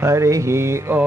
हरिः ओ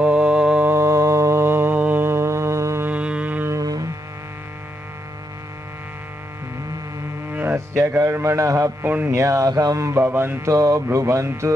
अस्य कर्मणः पुण्याहं भवन्तो ब्रुवन्तु।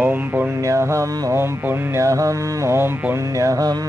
ॐ पुण्यहम् ॐ पुण्यहम् ॐ पुण्यहम्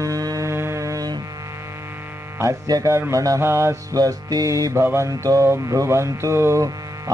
अस्य कर्मणः स्वस्ति भवन्तो ब्रुवन्तु।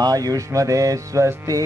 आयुष्मते स्वस्ति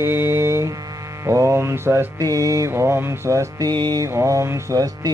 ॐ स्वस्ति ॐ स्वस्ति ॐ स्वस्ति।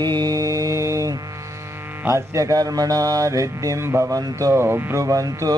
अस्य कर्मणा रिद्धिं भवन्तो ब्रुवन्तु।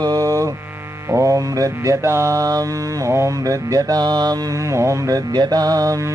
ॐ हृद्यताम् ॐ हृद्यताम् ॐ हृद्यताम्।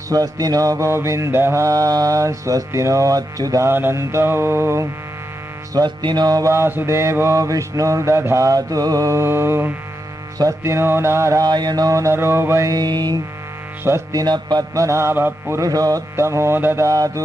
स्वस्ति नो गोविन्दः स्वस्ति नो अच्युतानन्तौ स्वस्ति नो वासुदेवो विष्णुर्दधातु स्वस्ति नो नारायणो नरो वै। स्वस्ति न पद्मनाभः पुरुषोत्तमो ददातु।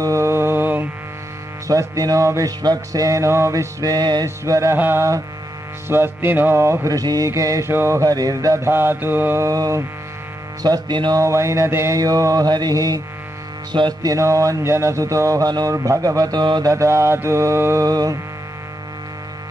स्वस्ति नो विश्वक्सेनो विश्वेश्वरः। स्वस्ति नो हृषीकेशो हरिर्दधातु। स्वस्ति नो वैनदेयो हरिः। स्वस्ति नो अञ्जनसुतो हनुर्भगवतो ददातु।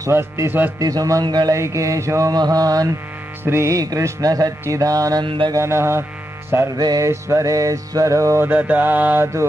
स्वस्ति स्वस्ति सुमङ्गलैकेशो महान् श्रीकृष्णसच्चिदानन्दगणः सर्वेश्वरेश्वरो ददातु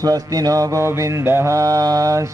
स्वस्ति नो गोविन्दः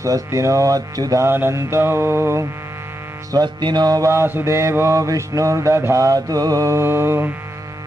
स्वस्ति नो अच्युतानन्तौ स्वस्ति नो वासुदेवो विष्णुर्दधातु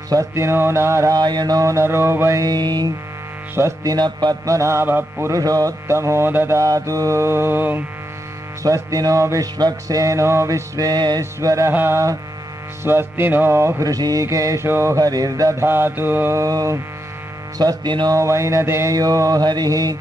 स्वस्ति नो नारायणो नरो वै स्वस्ति न पद्मनाभः पुरुषोत्तमो ददातु स्वस्ति नो विश्वक्सेनो विश्वेश्वरः। स्वस्ति नो हृषीकेशो हरिर्दधातु। स्वस्ति नो वैनदेयो हरिः।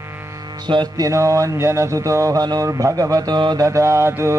स्वस्ति नो अञ्जनसुतो हनुर्भगवतो ददातु।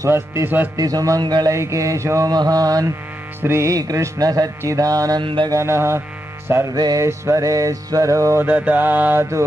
स्वस्ति स्वस्ति सुमङ्गलैकेशो महान्। श्रीकृष्णसच्चिदानन्दगणः सर्वेश्वरेश्वरो ददातु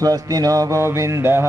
स्वस्ति नो गोविन्दः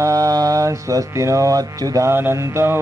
स्वस्ति नो अच्युतानन्तौ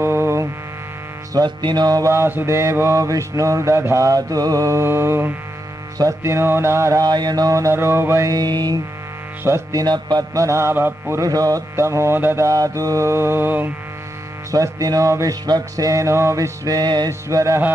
स्वस्ति नो वासुदेवो विष्णुर्दधातु। स्वस्ति नो नारायणो नरो वै। स्वस्ति न पद्मनाभः पुरुषोत्तमो ददातु। स्वस्ति नो विश्वक्सेनो विश्वेश्वरः।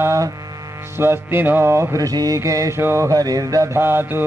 स्वस्ति नो हृषीकेशो हरिर्दधातु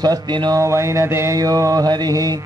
स्वस्ति नो वैनदेयो हरिः।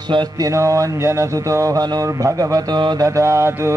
स्वस्ति नो अञ्जनसुतो हनुर्भगवतो ददातु।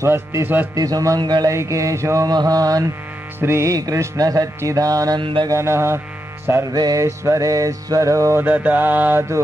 स्वस्ति स्वस्ति सुमङ्गलैकेशो महान्। श्रीकृष्णसच्चिदानन्दगणः सर्वेश्वरेश्वरो ददातु।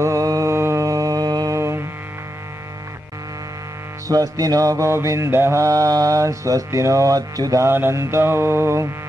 स्वस्ति नो गोविन्दः। स्वस्ति नो अच्युतानन्तौ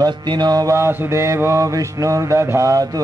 स्वस्ति नो वासुदेवो विष्णुर्दधातु।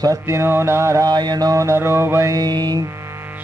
स्वस्ति नो नारायणो नरो वै।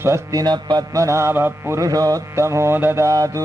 स्वस्ति न पद्मनाभः पुरुषोत्तमो ददातु।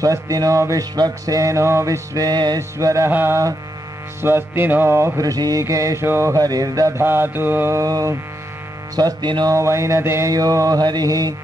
स्वस्ति नो विश्वक्सेनो विश्वेश्वरः। स्वस्ति नो हृषीकेशो हरिर्दधातु। स्वस्ति नो वैनदेयो हरिः।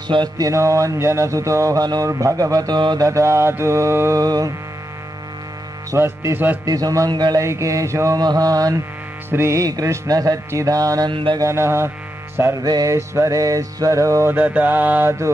स्वस्ति नो अञ्जनसुतो हनुर्भगवतो ददातु स्वस्ति स्वस्ति सुमङ्गलैकेशो महान्। श्रीकृष्णसच्चिदानन्दगणः सर्वेश्वरेश्वरो ददातु